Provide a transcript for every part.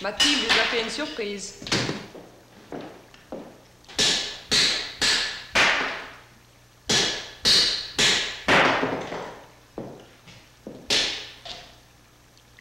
Mathilde vous a fait une surprise.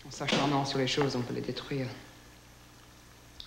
En s'acharnant sur les choses, on peut les détruire.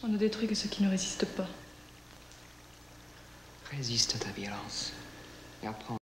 On ne détruit que ceux qui ne résistent pas. Résiste à ta violence et apprends